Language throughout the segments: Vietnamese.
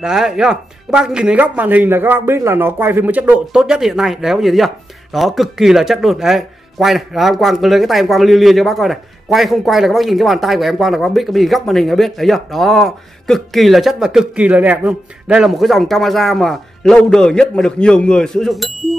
đấy nhá các bác nhìn thấy góc màn hình là các bác biết là nó quay phim với chất độ tốt nhất hiện nay. Đấy các bác nhìn thấy chưa? Đó cực kỳ là chất luôn đấy quay này. Đó, em quang lấy cái tay em quang liên liên cho các bác coi này. Quay không quay là các bác nhìn cái bàn tay của em quang là các bác biết cái gì góc màn hình là biết. Đấy chưa? Đó cực kỳ là chất và cực kỳ là đẹp luôn đây là một cái dòng camera mà lâu đời nhất mà được nhiều người sử dụng nhất.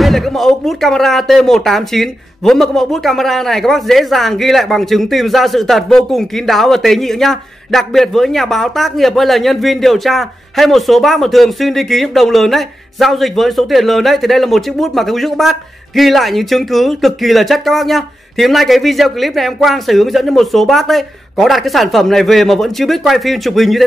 Đây là cái mẫu bút camera T189 Với một cái mẫu bút camera này, các bác dễ dàng ghi lại bằng chứng tìm ra sự thật vô cùng kín đáo và tế nhị nhá. Đặc biệt với nhà báo tác nghiệp hay là nhân viên điều tra, Hay một số bác mà thường xuyên đi ký hợp đồng lớn đấy Giao dịch với số tiền lớn đấy Thì đây là một chiếc bút mà giúp các bác ghi lại những chứng cứ cực kỳ là chất các bác nhá. Thì hôm nay cái video clip này em Quang sẽ hướng dẫn cho một số bác đấy Có đặt cái sản phẩm này về mà vẫn chưa biết quay phim chụp hình như thế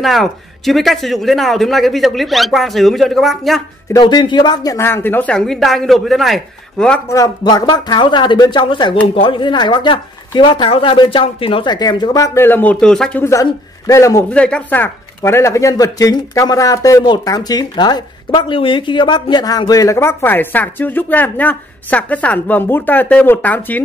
nào chưa biết cách sử dụng như thế nào thì hôm nay cái video clip này em Quang sẽ hướng dẫn cho các bác nhá. Thì đầu tiên khi các bác nhận hàng thì nó sẽ nguyên đai nguyên đột như thế này. Và bác à, và các bác tháo ra thì bên trong nó sẽ gồm có những thế này các bác nhá. Khi bác tháo ra bên trong thì nó sẽ kèm cho các bác đây là một tờ sách hướng dẫn, đây là một dây cắp sạc và đây là cái nhân vật chính, camera T189. Đấy. Các bác lưu ý khi các bác nhận hàng về là các bác phải sạc chưa giúp em nhá. Sạc cái sản phẩm bút T189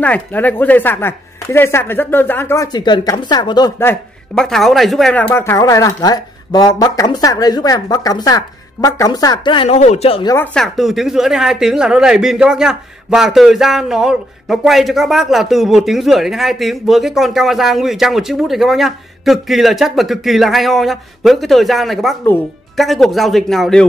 này. Đây này có dây sạc này. Cái dây sạc này rất đơn giản, các bác chỉ cần cắm sạc vào thôi. Đây. Các bác tháo này giúp em là bác tháo này này. Đấy, và bác cắm sạc đây giúp em, bác cắm sạc bác cắm sạc cái này nó hỗ trợ cho bác sạc từ tiếng rưỡi đến hai tiếng là nó đầy pin các bác nhá và thời gian nó nó quay cho các bác là từ một tiếng rưỡi đến hai tiếng với cái con camera ngụy trang một chiếc bút này các bác nhá cực kỳ là chất và cực kỳ là hay ho nhá với cái thời gian này các bác đủ các cái cuộc giao dịch nào đều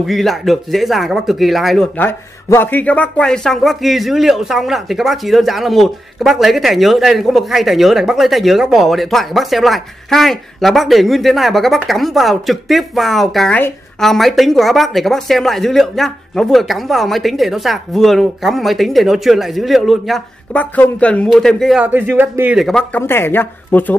ghi lại được dễ dàng các bác cực kỳ là hay luôn đấy và khi các bác quay xong các bác ghi dữ liệu xong đó thì các bác chỉ đơn giản là một các bác lấy cái thẻ nhớ đây có một cái khay thẻ nhớ này các bác lấy thẻ nhớ các bỏ vào điện thoại các bác xem lại hai là bác để nguyên thế này và các bác cắm vào trực tiếp vào cái à, máy tính của các bác để các bác xem lại dữ liệu nhá. Nó vừa cắm vào máy tính để nó sạc vừa cắm vào máy tính để nó truyền lại dữ liệu luôn nhá. Các bác không cần mua thêm cái à, cái USB để các bác cắm thẻ nhá. Một số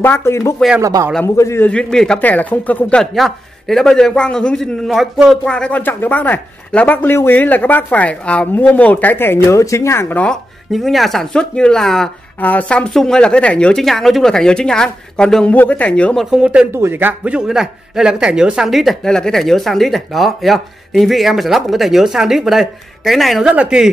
bác inbox với em là bảo là mua cái USB để cắm thẻ là không không cần nhá. Thế đã bây giờ em quang hướng nói cơ qua cái quan trọng cho bác này. Là bác lưu ý là các bác phải à, mua một cái thẻ nhớ chính hãng của nó những cái nhà sản xuất như là à, Samsung hay là cái thẻ nhớ chính hãng nói chung là thẻ nhớ chính hãng còn đường mua cái thẻ nhớ mà không có tên tuổi gì cả. Ví dụ như này đây là cái thẻ nhớ SanDisk này đây là cái thẻ nhớ SanDisk này. Đó thấy không? Thì vị em sẽ lắp một cái thẻ nhớ SanDisk vào đây. Cái này nó rất là kỳ.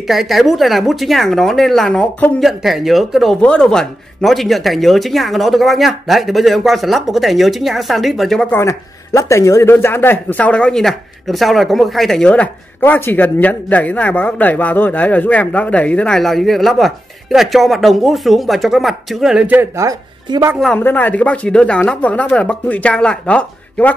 Cái cái bút này là bút chính hãng của nó nên là nó không nhận thẻ nhớ cái đồ vỡ đồ vẩn. Nó chỉ nhận thẻ nhớ chính hãng của nó thôi các bác nhá. Đấy thì bây giờ em qua sẽ lắp một cái thẻ nhớ chính hãng SanDisk vào cho bác coi này lắp thẻ nhớ thì đơn giản đây. Đằng sau đây các bác nhìn này. Đằng sau là có một cái khay thẻ nhớ này. Các bác chỉ cần nhấn đẩy cái này và các đẩy vào thôi. Đấy, là giúp em đó đẩy như thế này là như thế lắp rồi. Tức là cho mặt đồng úp xuống và cho cái mặt chữ này lên trên. Đấy, khi bác làm như thế này thì các bác chỉ đơn giản nắp vào cái nắp là bác ngụy trang lại. Đó các bác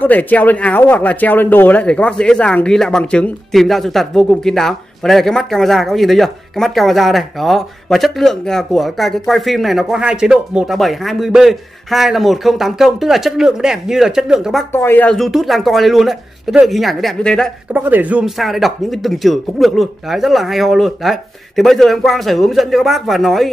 có thể treo lên áo hoặc là treo lên đồ đấy để các bác dễ dàng ghi lại bằng chứng tìm ra sự thật vô cùng kín đáo. Và đây là cái mắt camera các bác nhìn thấy chưa? Cái mắt camera đây đó. Và chất lượng à, của cái, cái quay phim này nó có hai chế độ một là 720 b hai là 1080 tức là chất lượng nó đẹp như là chất lượng các bác coi uh, youtube đang coi đây luôn đấy. Chất lượng hình ảnh nó đẹp như thế đấy. Các bác có thể zoom xa để đọc những cái từng chữ cũng được luôn. Đấy rất là hay ho luôn. Đấy. Thì bây giờ em quang sẽ hướng dẫn cho các bác và nói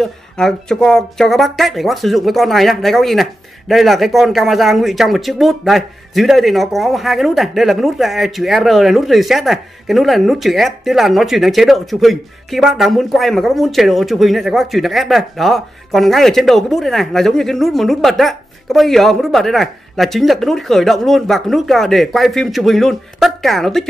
uh, cho co cho các bác cách để các bác sử dụng cái con này nhá. Đây các bác nhìn này đây là cái con camera ngụy trong một chiếc bút. Đây, dưới đây thì nó có hai cái nút này. Đây là cái nút là chữ R này, nút reset này. Cái nút là nút chữ F, tức là nó chuyển sang chế độ chụp hình. Khi các bác đang muốn quay mà các bác muốn chế độ chụp hình này thì các bác chuyển sang F đây. Đó. Còn ngay ở trên đầu cái bút đây này, là giống như cái nút, một nút bật đấy các bác hiểu không? Cái nút bật đây này là chính là cái nút khởi động luôn và cái nút à, để quay phim chụp hình luôn. Tất cả nó tích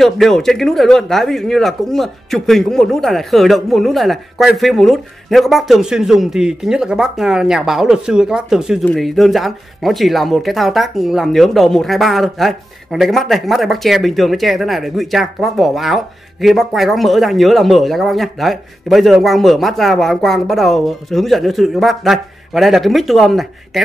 hợp đều ở trên cái nút này luôn. Đấy, ví dụ như là cũng à, chụp hình cũng một nút này này, khởi động cũng một nút này này, quay phim một nút. Nếu các bác thường xuyên dùng thì thứ nhất là các bác à, nhà báo, luật sư các bác thường xuyên dùng thì đơn giản. Nó chỉ là một cái thao tác làm nhớm đầu một, hai, ba thôi. Đấy. Còn đây, cái mắt đây cái mắt này bác che, bình thường nó che thế này để ngụy trang. Các bác bỏ vào áo. Khi bác quay các bác mở ra, nhớ là mở ra các bác nhé. Đấy. Thì bây giờ quang mở mắt ra và quang bắt đầu hướng dẫn cho sự cho bác. Đây và đây là cái mic thu âm này. Cái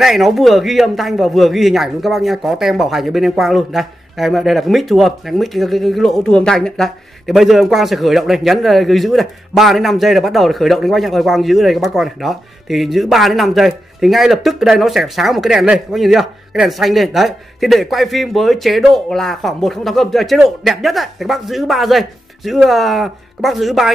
này nó vừa ghi âm thanh và vừa ghi hình ảnh luôn các bác nhá có tem bảo hành ở bên em quang luôn. Đây đây, đây là cái mic thu âm đây, cái mic cái, cái, cái, cái lỗ thu âm thanh đấy. đây thì bây giờ em quang sẽ khởi động đây. Nhấn cái giữ này 3 đến 5 giây là bắt đầu khởi động đấy các bác nhá em quang giữ đây các bác coi này. Đó thì giữ 3 đến 5 giây. Thì ngay lập tức ở đây nó sẽ sáng một cái đèn lên. Các bác nhìn thấy không? Cái đèn xanh lên. Đấy thì để quay phim với chế độ là khoảng 1080 chế độ đẹp nhất đấy. Thì các bác giữ 3 giây. Giữ uh, các bác giữ 3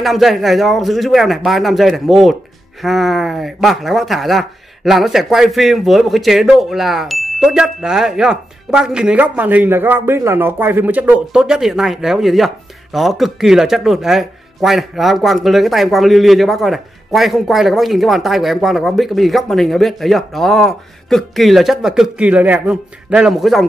5 giây. Này do giữ giúp em này. 3 5 giây này. 1 2 3 là các bác thả ra. Là nó sẽ quay phim với một cái chế độ là tốt nhất. Đấy thấy không? Các bác nhìn thấy góc màn hình là các bác biết là nó quay phim với chất độ tốt nhất hiện nay. Đấy các bác nhìn thấy chưa? Đó cực kỳ là chất luôn đấy quay này. Đó, em quang lấy cái tay em quang liên liên cho các bác coi này. Quay không quay là các bác nhìn cái bàn tay của em quang là các bác biết cái gì góc màn hình là biết. Thấy chưa? Đó cực kỳ là chất và cực kỳ là đẹp luôn. Đây là một cái dòng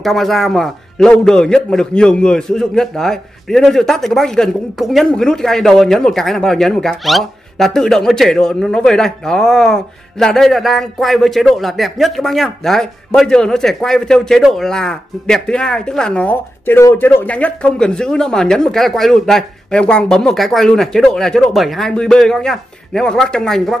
camera mà lâu đời nhất mà được nhiều người sử dụng nhất. Đấy nếu đơn sự tắt thì các bác chỉ cần cũng cũng nhấn một cái nút cái đầu nhấn một cái là bắt đầu nhấn một cái. Đó là tự động nó chế độ nó, về đây. Đó. Là đây là đang quay với chế độ là đẹp nhất các bác nhá. Đấy. Bây giờ nó sẽ quay theo chế độ là đẹp thứ hai tức là nó chế độ chế độ nhanh nhất không cần giữ nữa mà nhấn một cái là quay luôn. Đây em quang bấm một cái quay luôn này. Chế độ là chế độ 720 b các bác nhá. Nếu mà các bác trong ngành các bác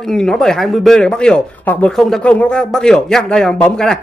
nhìn nói 720 b là các bác hiểu hoặc 1080 các bác hiểu nhá. Đây là bấm cái này.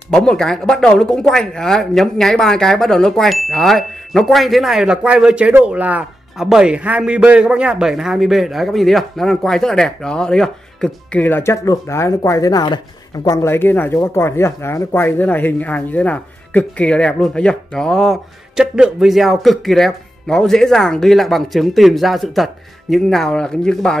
Bấm một cái bắt đầu nó cũng quay. Đấy, nhấm nháy ba cái bắt đầu nó quay. Đấy. Nó quay thế này là quay với chế độ là à, 720b các bác nhá 720b đấy các bác nhìn thấy không? Nó đang quay rất là đẹp. Đó thấy không cực kỳ là chất luôn đấy nó quay thế nào đây? Em quăng lấy cái này cho các con thấy chưa? Đấy nó quay thế này hình ảnh như thế nào? Cực kỳ là đẹp luôn thấy chưa? Đó chất lượng video cực kỳ đẹp nó dễ dàng ghi lại bằng chứng tìm ra sự thật. Những nào là những bà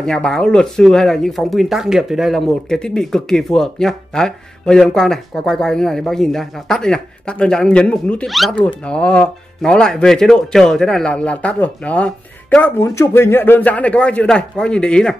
nhà báo luật sư hay là những phóng viên tác nghiệp thì đây là một cái thiết bị cực kỳ phù hợp nhá. Đấy bây giờ em quang này quay quay quay như này bác nhìn đây. Đó, tắt đây này tắt đơn giản nhấn một nút tiếp tắt luôn. Đó nó lại về chế độ chờ thế này là là tắt rồi. Đó. Các bác muốn chụp hình ấy, đơn giản này các bác chịu đây. Các bác nhìn để ý này.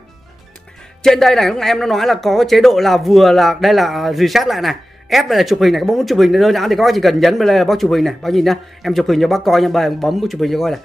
Trên đây này lúc em nó nói là có chế độ là vừa là đây là à, reset lại này. Ép đây là chụp hình này. Các bác muốn chụp hình đơn giản thì các bác chỉ cần nhấn vào đây là bác chụp hình này. Bác nhìn nhá. Em chụp hình cho bác coi nha bài bấm chụp hình cho coi này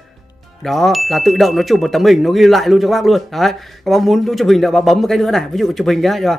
đó, là tự động nó chụp một tấm hình, nó ghi lại luôn cho các bác luôn. Đấy, các bác muốn chụp hình là bấm một cái nữa này, ví dụ chụp hình cái cho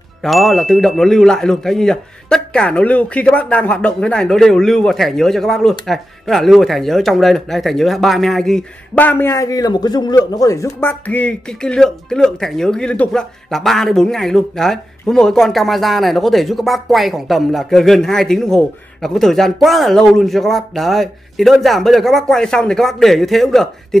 đó, là tự động nó lưu lại luôn. Thấy như chưa? Tất cả nó lưu, khi các bác đang hoạt động thế này, nó đều lưu vào thẻ nhớ cho các bác luôn. Đây nó là lưu vào thẻ nhớ trong đây này. Đây, thẻ nhớ 32 gb 32 gb là một cái dung lượng nó có thể giúp bác ghi cái cái lượng cái lượng thẻ nhớ ghi liên tục đó, là 3 đến 4 ngày luôn. Đấy với một cái con camera này nó có thể giúp các bác quay khoảng tầm là gần 2 tiếng đồng hồ là có thời gian quá là lâu luôn cho các bác. Đấy, thì đơn giản bây giờ các bác quay xong thì các bác để như thế cũng được. Thì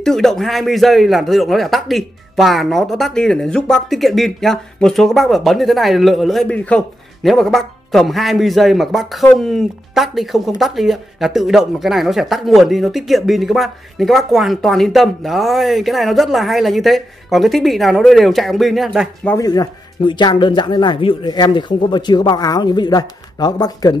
tự động 20 giây là tự động nó sẽ tắt đi và nó nó tắt đi để giúp bác tiết kiệm pin nhá. Một số các bác bấm như thế này lỡ lỡ hết pin không. Nếu mà các bác cầm 20 giây mà các bác không tắt đi, không không tắt đi là tự động cái này nó sẽ tắt nguồn đi, nó tiết kiệm pin thì các bác. Nên các bác hoàn toàn yên tâm. Đấy, cái này nó rất là hay là như thế. Còn cái thiết bị nào nó đều chạy bằng pin nhé đây bao ví dụ như này ngụy trang đơn giản thế này. Ví dụ em thì không có, chưa có bao áo nhưng ví dụ đây. Đó, các bác cần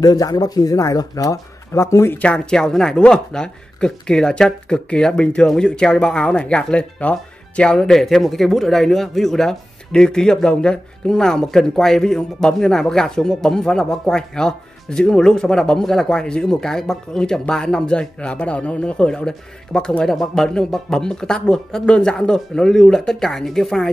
đơn giản các bác như thế này thôi. Đó, các bác ngụy trang treo thế này, đúng không? Đấy, cực kỳ là chất, cực kỳ là bình thường. Ví dụ treo cho bao áo này, gạt lên. Đó, treo để thêm một cái cây bút ở đây nữa. Ví dụ đó đi ký hợp đồng đấy lúc nào mà cần quay, ví dụ bấm như này bác gạt xuống, bác bấm phát là bác quay đó giữ một lúc sau bắt đầu bấm một cái là quay, giữ một cái, bác ư chậm ba năm giây là bắt đầu nó nó khởi động đây. Các bác không ấy đâu, bác bấm bác bấm cái tắt luôn. Rất đơn giản thôi, nó lưu lại tất cả những cái file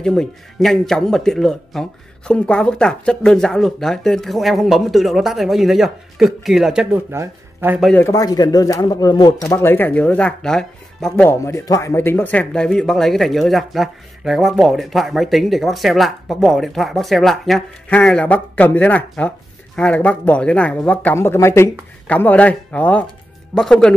cho mình nhanh chóng và tiện lợi đó không? Quá phức tạp, rất đơn giản luôn. Đấy không, em không bấm tự động nó tắt này, bác nhìn thấy chưa? Cực kỳ là chất luôn. Đấy đây, bây giờ các bác chỉ cần đơn giản bác ờ, một là bác lấy thẻ nhớ ra. Đấy, bác bỏ mà điện thoại, máy tính bác xem. Đây, ví dụ bác lấy cái thẻ nhớ ra. Đây, là các bác bỏ điện thoại, máy tính để các bác xem lại. Bác bỏ điện thoại, bác xem lại nhá. Hai là bác cầm như thế này. Đó, hai là các bác bỏ thế này và bác cắm vào cái máy tính, cắm vào đây. Đó, bác không cần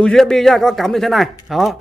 usb nhá, các bác cắm như thế này. Đó,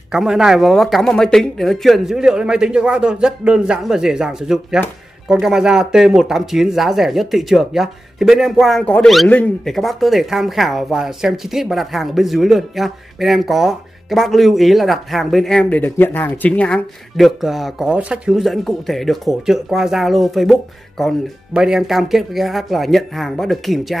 cắm vào thế này và bác cắm vào máy tính để nó truyền dữ liệu lên máy tính cho các bác thôi. Rất đơn giản và dễ dàng sử dụng nhá con camera T189 giá rẻ nhất thị trường nhá. Thì bên em Quang có để link để các bác có thể tham khảo và xem chi tiết và đặt hàng ở bên dưới luôn nhá. Bên em có các bác lưu ý là đặt hàng bên em để được nhận hàng chính hãng được uh, có sách hướng dẫn cụ thể được hỗ trợ qua Zalo Facebook. Còn bên em cam kết với các bác là nhận hàng bác được kiểm tra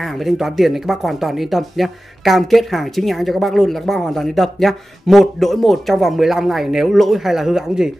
hàng và thanh toán tiền thì các bác hoàn toàn yên tâm nhé cam kết hàng chính hãng cho các bác luôn là các bác hoàn toàn yên tâm nhé một đổi một trong vòng 15 ngày nếu lỗi hay là hư hỏng gì.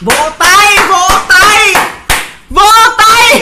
Vỗ tay vỗ tay vỗ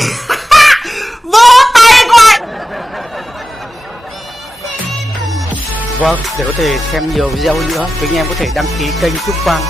tay vỗ tay coi Vâng, để có thể xem nhiều video nữa, quý anh em có thể đăng ký kênh Trúc Quang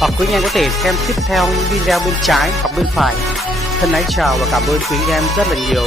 hoặc quý anh em có thể xem tiếp theo những video bên trái hoặc bên phải. Thân ái chào và cảm ơn quý anh em rất là nhiều.